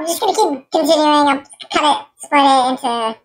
I'm just gonna keep continuing. I'm kind of split it into.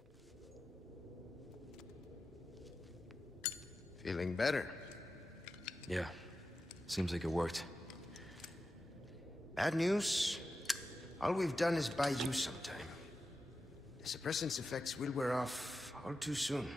Feeling better. Yeah. Seems like it worked. Bad news? All we've done is buy you some time. The suppressant's effects will wear off all too soon.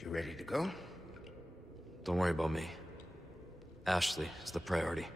You ready to go? Don't worry about me. Ashley is the priority.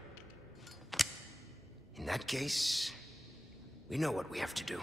In that case, we know what we have to do.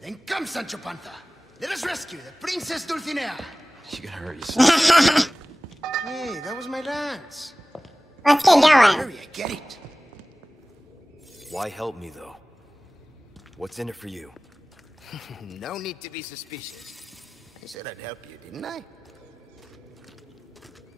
Then come, Sancho Panza! Let us rescue the Princess Dulcinea! You can hurt yourself. Hey, that was my dance. Let's get going. Hurry, I get it. Why help me, though? What's in it for you? no need to be suspicious. I said I'd help you, didn't I?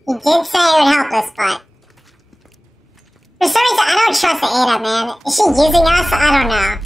He did say it would help us, but for some reason I don't trust Ada, man. Is she using us? I don't know.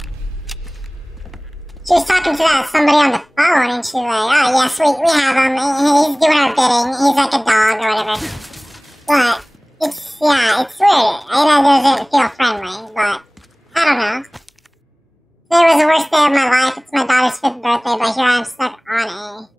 She was talking to that somebody on the phone, and she's like, "Oh yes, we we have him. He's doing our bidding. He's like a dog or whatever." But it's yeah, it's weird. Ada doesn't feel friendly, but I don't know. Today was the worst day of my life. It's my daughter's fifth birthday, but here I am stuck on a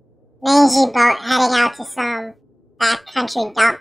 mangy boat heading out to some backcountry dump.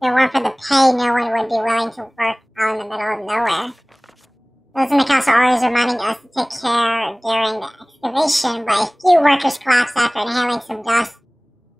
It weren't for the pay, no one would be willing to work out in the middle of nowhere. Those in the council are always reminding us to take care during the excavation, but a few workers collapsed after inhaling some dust.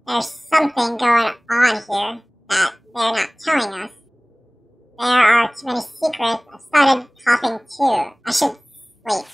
There's something going on here that they're not telling us. There are too many secrets. I started coughing too. I should sleep.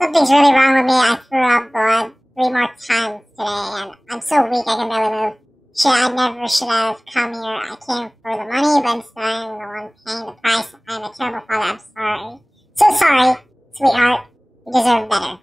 Something's really wrong with me. I threw up blood three more times today, and I'm so weak I can barely move. Shit, I never should have come here. I came for the money, but instead I'm the one paying the price. I'm a terrible father. I'm sorry. So sorry, sweetheart. You deserve better.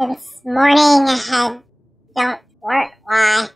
This morning ahead don't work. Why?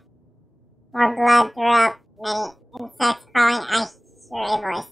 More blood up. Many insects crawling. I hear a voice.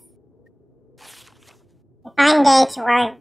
A fine day to work.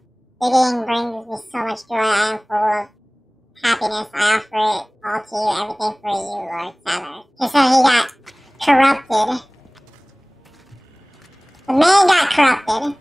Digging brings me so much joy. I am full of happiness. I offer it all to you, everything for you, Lord Saddler. Just so he got corrupted. The man got corrupted.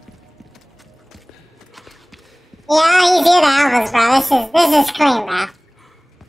Yeah, he's here to help us, bro. This is this is clean, bro.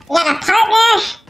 You got a partner?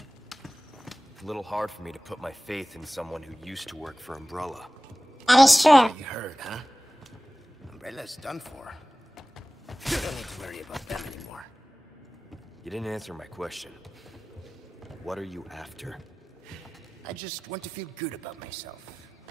A little hard for me to put my faith in someone who used to work for Umbrella. That is true. You heard, huh? Umbrella's done for. You don't need to worry about them anymore. You didn't answer my question. What are you after? I just want to feel good about myself.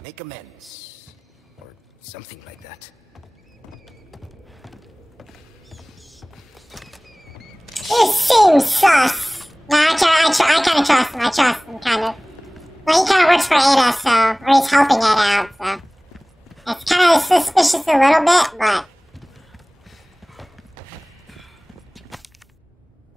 Make amends. Or something like that. It seems sus. No, I, can, I, tr- I kind of trust him. I trust him, kind of. Well, he kind of works for Ada, so, or he's helping Ada out, so. It's kind of suspicious a little bit, but.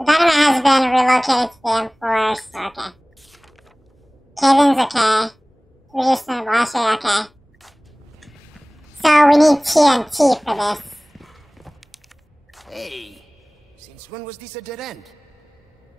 The dynamite has been relocated to the M4, so okay. Kevin's okay. Resistant Blasher, okay. So we need TNT for this. Hey, since when was this a dead end?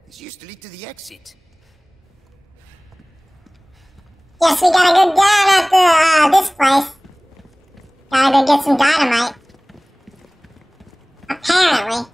This used to lead to the exit. Yes, we gotta go down at the, uh, this place. Gotta go get some dynamite. Apparently.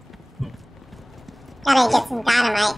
Gotta get some dynamite.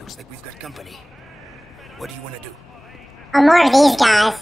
Looks like we've got company. What do you want to do? Or more of these guys.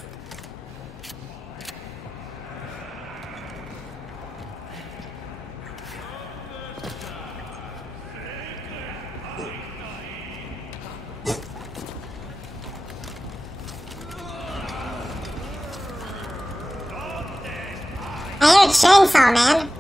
I hear a chainsaw, man.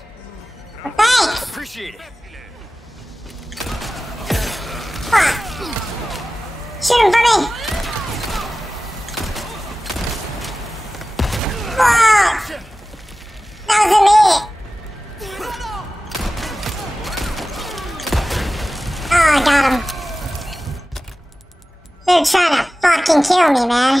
Me, man.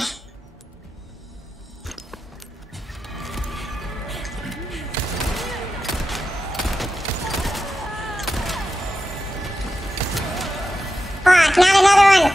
Fuck, not another one.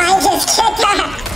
I just kicked her.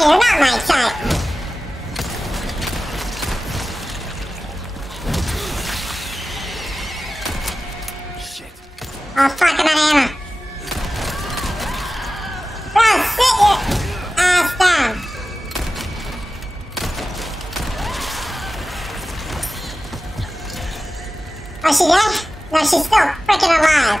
No, she's still freaking alive.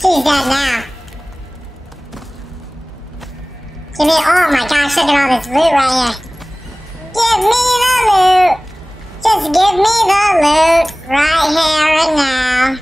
She's dead now. Give me, oh my gosh, look at all this loot right here. Give me the loot. Just give me the loot right here and now.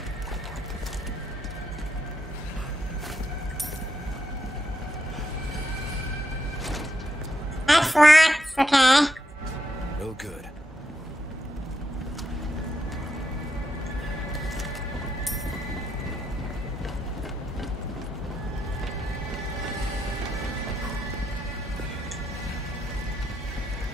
That's locked, okay. No good.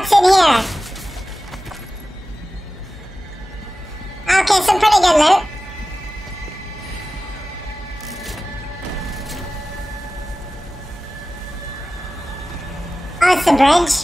What's in here? Okay, some pretty good loot. Oh, it's the bridge.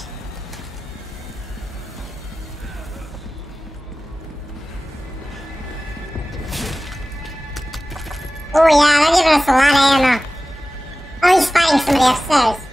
Oh yeah, they're giving us a lot of ammo. Oh, he's fighting somebody upstairs.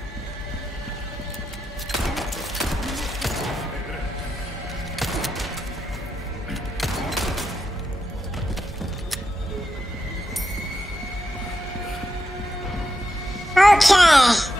Okay.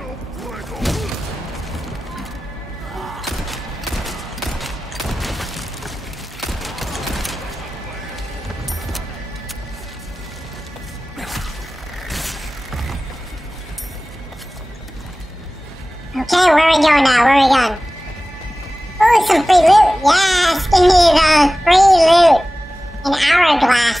An hourglass.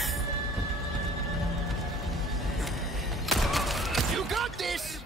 You got this.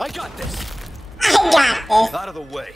I got this! I got this. Out of the way.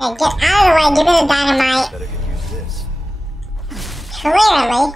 Hey, get out of the way. Give me the dynamite. Better could use this. Clearly,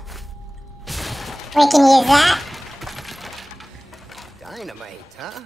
we can use that. Dynamite, huh?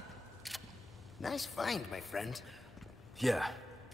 Nice find, my friend. Yeah.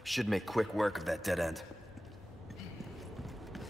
Should make quick work of that dead end.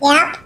Yep.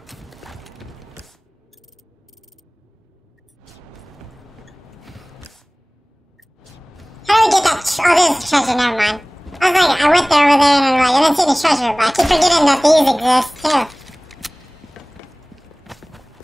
How do we get that? Tr- oh, there's treasure. Never mind. I was like, I went there over there and I'm like, didn't see the treasure, I keep forgetting that these exist too.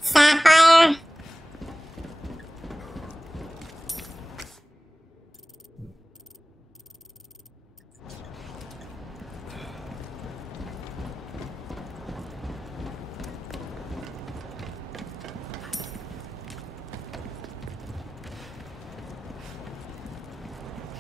Sapphire.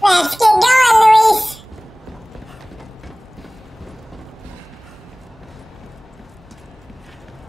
Let's get going, Luis.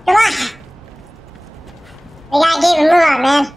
Come on. We gotta get more, man.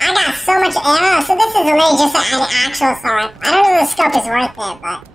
I got so much ammo, so this is really just an actual sword. I don't know if the scope is worth it, but...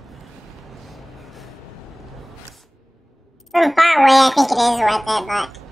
From far away, I think it is worth it, but...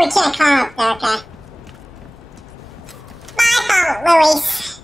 we can't climb up there, okay. My fault, Luis.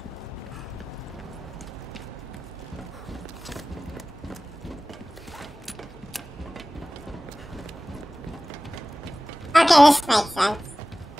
Okay, this makes sense.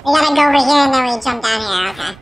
We gotta go over here and then we jump down here, okay.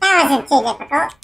That wasn't too difficult.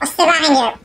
I'll stay behind you.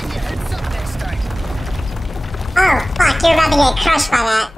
Give your heads up next time. Oh, fuck, you're about to get crushed by that.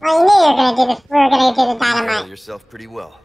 Well, you knew you were gonna do the, we were gonna do the Handle dynamite. yourself pretty well.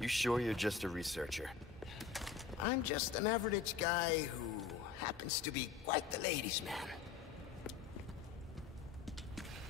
You sure you're just a researcher? I'm just an average guy who happens to be quite the ladies' man.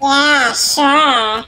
Yeah, sure.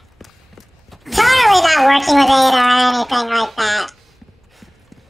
Totally not working with Ada or anything like that.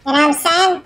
You know what I'm saying?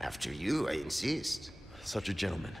After you, I insist. Such a gentleman.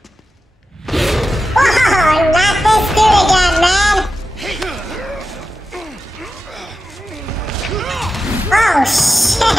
Whoa, not this dude again, Oh, shit!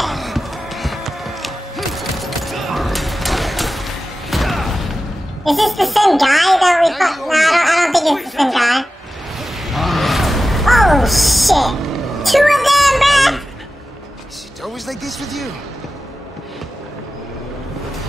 Is this the same guy that we fought? No, I don't, I don't think it's the same guy. Oh, shit! Two of them, bruh! Is it always like this with you?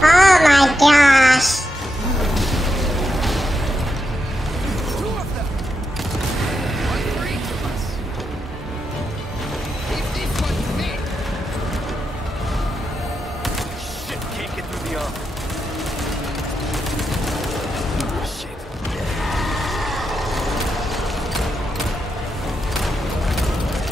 Oh my gosh!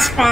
My gosh, bro.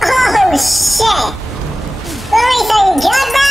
Oh shit! Luis, are you good, bro?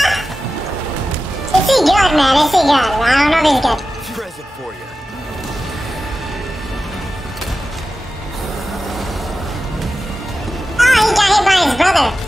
Is he good, man? Is he good? I don't know if he's good. Present for you. Oh, he got hit by his brother.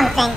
Something.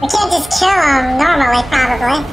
We can't just kill him normally, probably.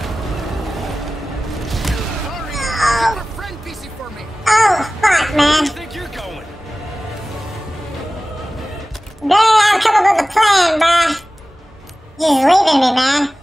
Oh. Oh, fuck, man. you're going? Better come up with a plan, bruh. Just leaving me, man.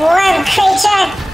Worm creature!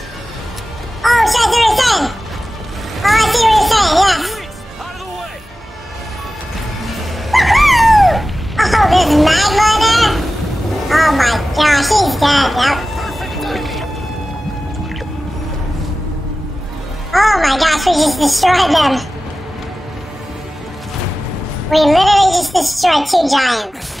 Giants.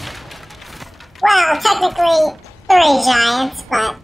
Well, technically three giants, but...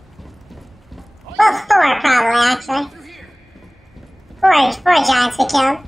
Well, four probably, actually. Four, four giants we killed.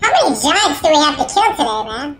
How many giants do we have to kill today, man?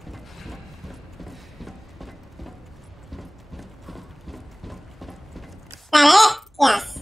That it? Yes.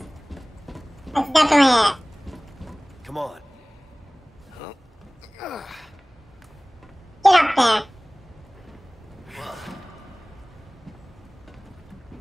That's definitely it. Come on. There.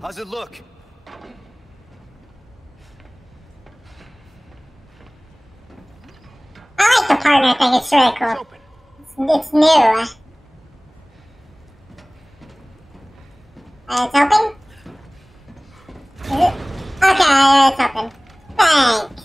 How's it look? I like the partner thing, it's really cool. It's, it's new. Uh, it's open? Is it? Okay, it's open. Thanks.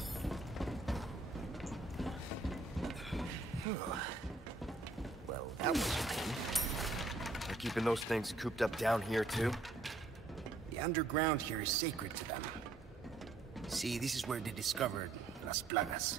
Well, that was lame. They're keeping those things cooped up down here, too? The underground here is sacred to them. See, this is where they discovered Las Plagas,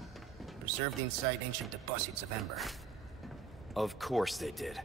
preserved inside ancient deposits of Ember. Of course they did.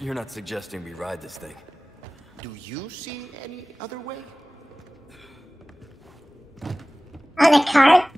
You're not suggesting we ride this thing. Do you see any other way? Oh, the cart?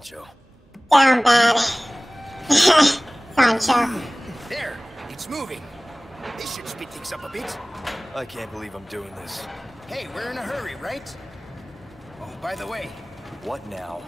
Sancho. down bad? Sancho. There, it's moving. This should speed things up a bit. I can't believe I'm doing this. Hey, we're in a hurry, right? Oh, by the way, What now?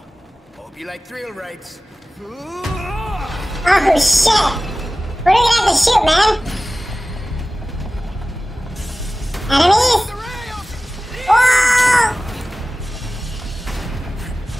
hope you like thrill rides. Oh, shit! What are we gonna have to shoot, man? Enemies? Whoa!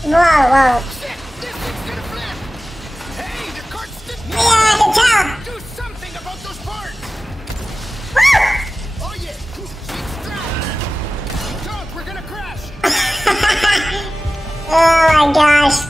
Whoa, whoa. Yeah. Do something about those parts! Woo! Oh yeah! Don't, we're gonna crash! Oh my gosh.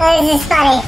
Oh, this is funny.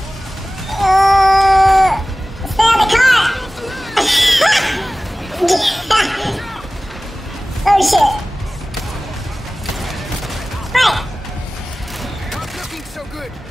Uh, stay on the car! oh shit.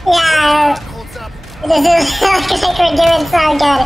Right. Yeah, Holds up. This is looks like we're doing so good.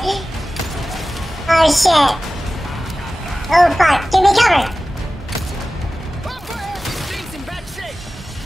Oh shit. Oh fuck, give me cover.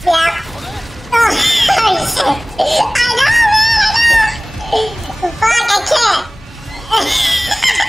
Yeah. Oh, oh shit. I know, man, I know. Fuck, I can't. I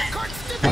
can't do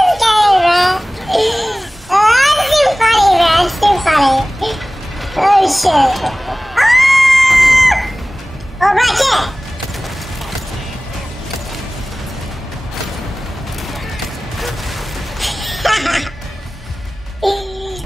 this game. Oh, that's too funny. It's too funny. Oh shit. Oh! Right here.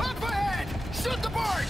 Up ahead! Shoot the board!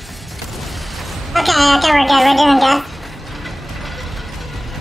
Okay, okay, we're good. We're doing good.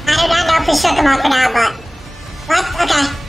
I do not know if we shook them off or not, but... What? Okay.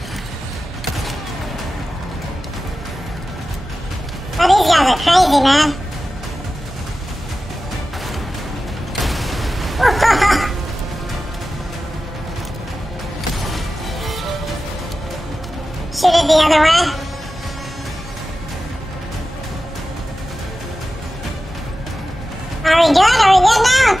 Are we good? Are we good now?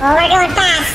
Oh, we're going fast.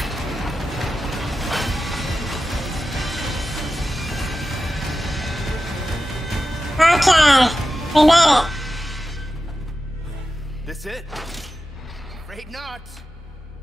Okay, we made it. This it? Afraid not.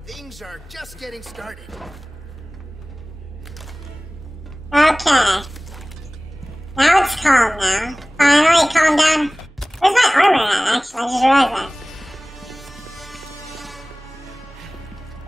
Things are just getting started. Okay. Now it's calm now. Finally calm down. Where's my armor at, actually? I just realized that.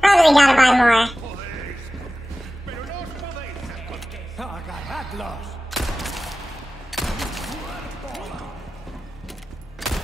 Probably gotta buy more.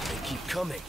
They keep coming.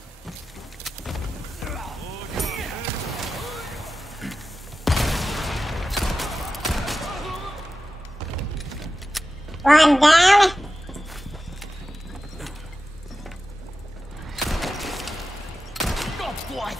One down. Not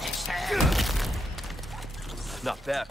bad.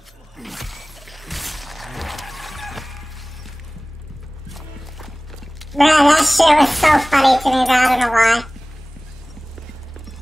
Man, that shit was so funny to me, though. I don't know why.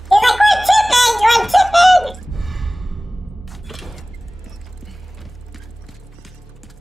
He's like, we're tipping! We're tipping!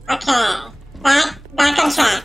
Okay. Back, back on track.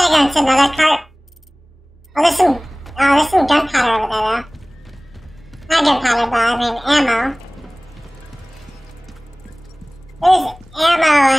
We gotta another cart. Oh, there's some, oh, there's some gunpowder over there, though. Not gunpowder, but I mean ammo. There's ammo.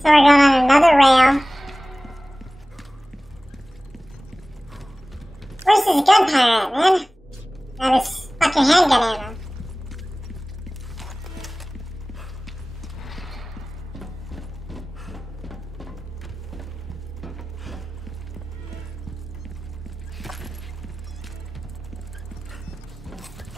So we're going on another rail. Where's this gunpowder at, man? Now this fucking handgun ammo.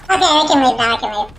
Okay, I can leave now, I can leave.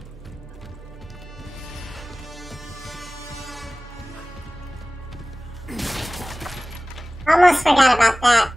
Almost forgot about that.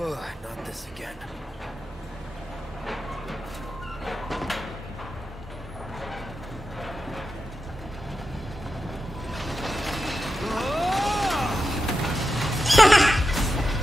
Not this again.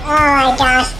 Oh my gosh.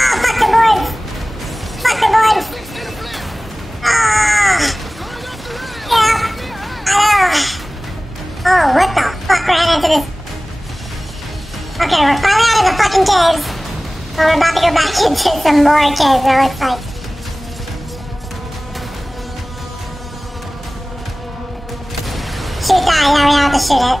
We have to shoot it.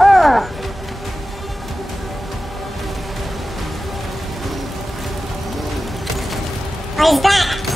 Ooh. Oh, he's back.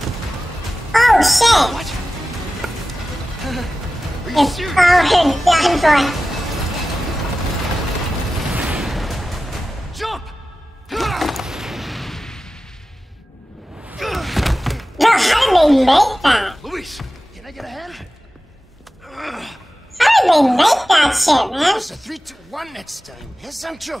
Three, two, one next time. Yes, Sancho.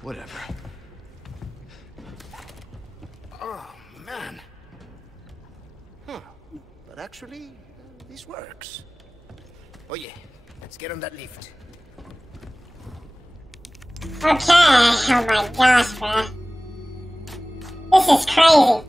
Whatever. Oh man. Huh. But actually, uh, this works. Oh yeah, let's get on that lift. Okay, oh my gosh, bro. This is crazy.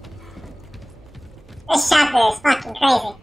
This chapter is fucking crazy.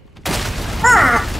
Oh,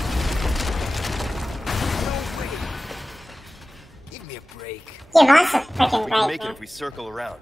give us a freaking We can break, make it if we circle around.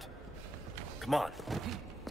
Come on.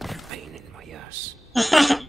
You're pain in my ass.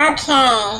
Okay.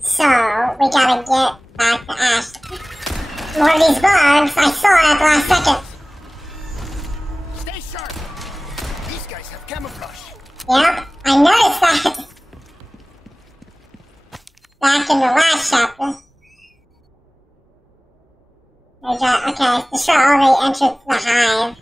So, we gotta get back to Ash. More of these bugs. I saw it at the last second. Stay sharp. These guys have camouflage. Yep, I noticed that. Back in the last chapter. Got, okay, destroy all the entrance to the hive.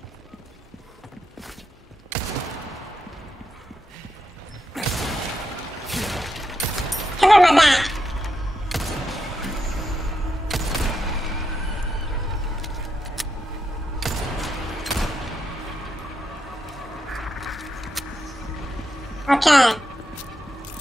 Okay.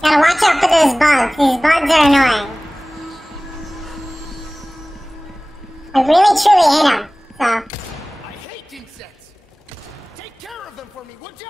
Gotta watch out for those bugs. These bugs are annoying. I really truly hate them. So, I hate insects. Take care of them for me, would ya?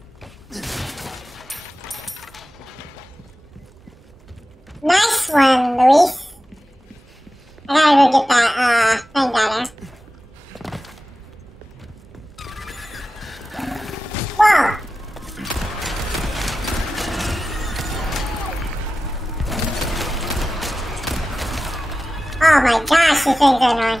Things are annoying.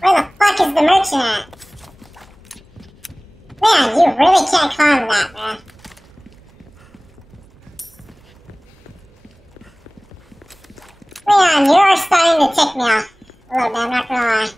Where the fuck is the merchant at? Man, you really can't climb that, man. Leon, you're starting to tick me off a little bit, I'm not gonna lie.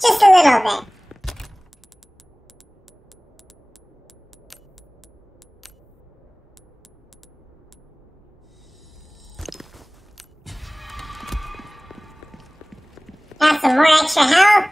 Just a little bit. Some more extra help?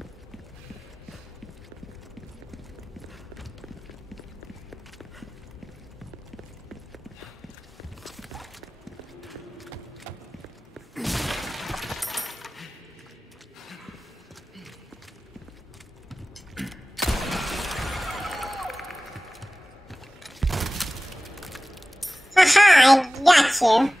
Haha, I got you.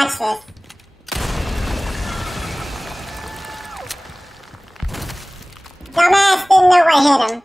Watch this. Dumbass didn't know what hit him.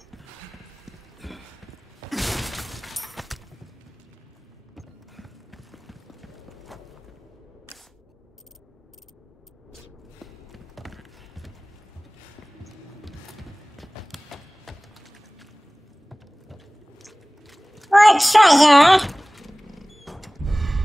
More treasure.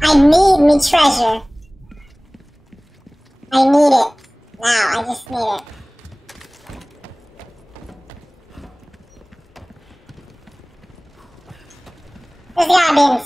I need me treasure. I need it. Now, I just need it. There's gotta be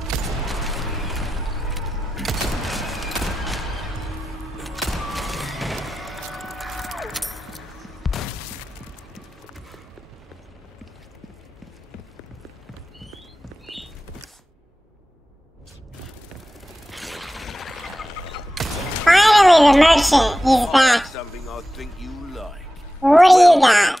Finally, the merchant. Back. Something I think you like. What do you got?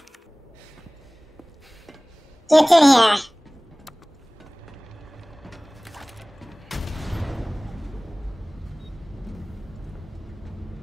Get in here.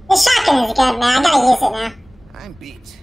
The shotgun is good, man. I gotta use it now. I'm beat.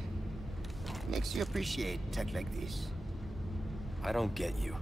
Makes you appreciate tech like this. I don't get you.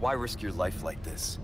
Why risk your life like this?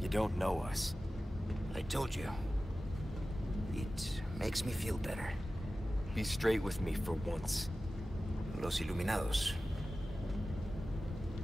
You don't know us. I told you. It makes me feel better. Be straight with me for once. Los Iluminados.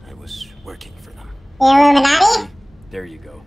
I was working for them. The Illuminati? There you go.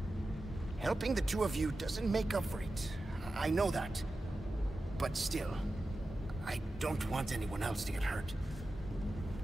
Helping the two of you doesn't make up for it. I know that. But still, I don't want anyone else to get hurt.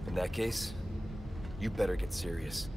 In that case, you better get serious.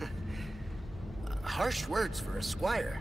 Harsh words for a squire.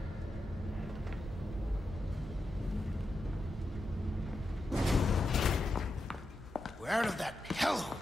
We're out of that hellhole.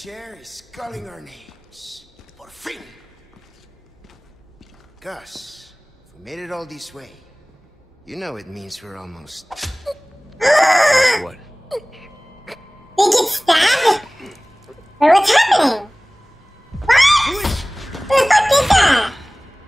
The fresh air is sculling our names. Por fin! Gus, if we made it all this way, you know it means we're almost... What? Did you get stabbed? Wait, what's happening? What? Who the fuck did that?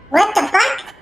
What the fuck?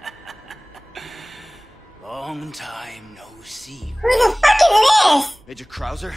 Long time no see. Who the fuck is this? Major Krauser?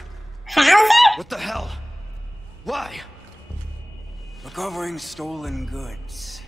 Goods.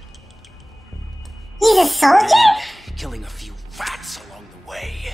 He's a soldier? Killing a few rats along the way.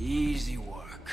Easy work.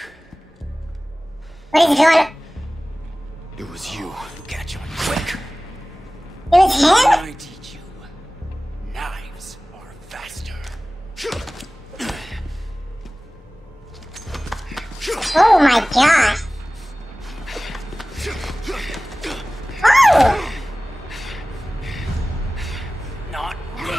What is going on?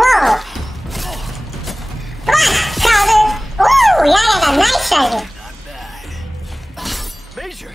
Whoa! Come on, Krauser! Ooh, y'all got a nice target. Not bad. Major!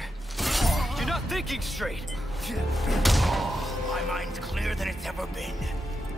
You're not thinking straight! My mind's clearer than it's ever been.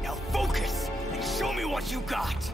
Now focus and show me what you got.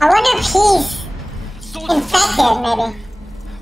I wonder if he's Soldier, infected, maybe.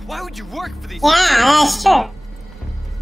why would you work for these Yeah, that's true.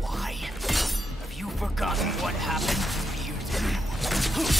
Why? Have you forgotten what happened two years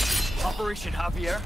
ago? Operation Javier?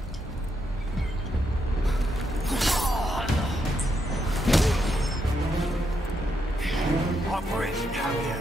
Operation Javier.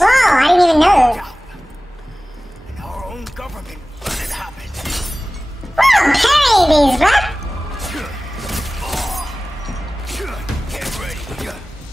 Whoa, I didn't even know. And our own government let it happen. Whoa, parry these, ready.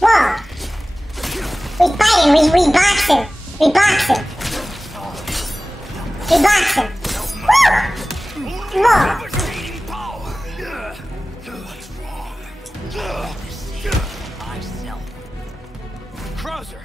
Whoa. We fighting, we, we boxing. We boxing. We boxing. Woo! Whoa. Overstating power. What's wrong? Myself. Krauser!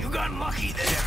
You got lucky there.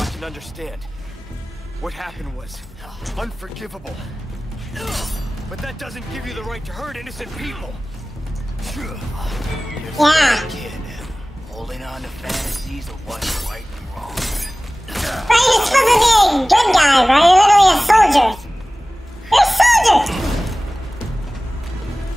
I can understand. What happened was unforgivable. But that doesn't give you the right to hurt innocent people. Yeah. Kid, holding on to fantasies of what's right and wrong. Bro, you're supposed to be a good guy, bro. You're literally a soldier. You're a soldier.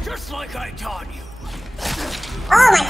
Just like I taught you. Oh my.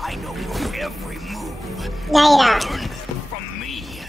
I know your every move. No, you don't. Learn from me.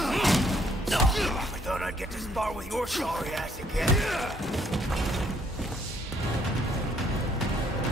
I thought I'd get to spar with your sorry ass again.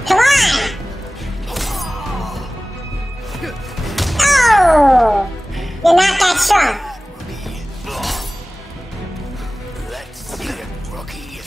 Come on. Oh. You're not that strong. Let's see it, rookie.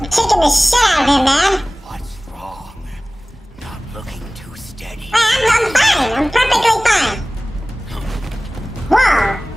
I'm kicking the shit out of him, man. What's wrong? Not looking too steady. I'm, I'm fine. I'm perfectly fine. Whoa.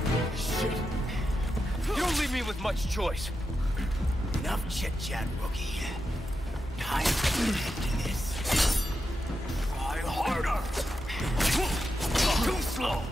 Me with much choice. Enough chit chat, rookie. Time to get into this. Try harder. Too slow.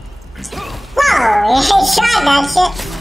Whoa. You tried that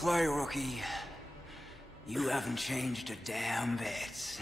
play, rookie. You haven't changed a damn bit.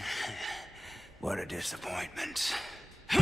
what a disappointment. You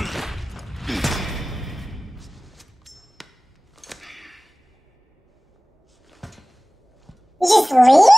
just leave?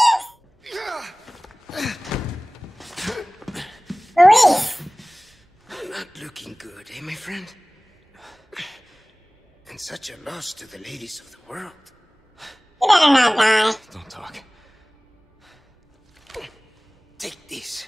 Luis. Not looking good, eh, my friend? And such a loss to the ladies of the world. You better not die. Don't talk. Take this.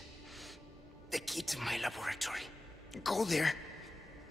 the key to my laboratory. Go there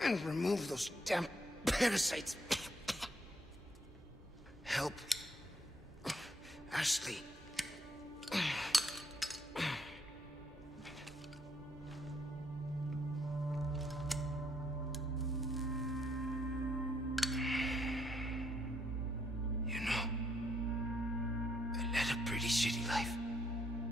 and remove those damn parasites. Help Ashley.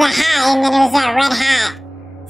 The hat, and then it was that red hat.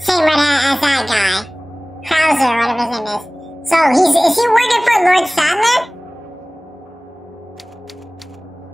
Same red hat as that guy. Krauser, whatever his name is. So he's is he working for Lord Saddler?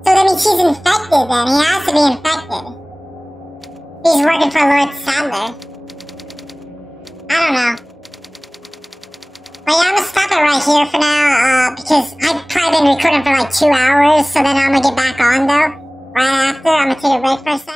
So that means he's infected then. He has to be infected. He's working for Lord Saddler. I don't know. But yeah, I'm gonna stop it right here for now, uh, because I've probably been recording for like two hours, so then I'm gonna get back on though. Right after, I'm gonna take a break for a sec.